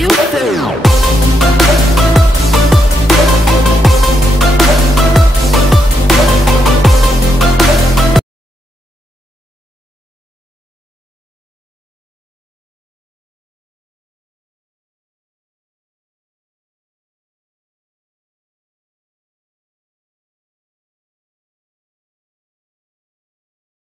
Eu feel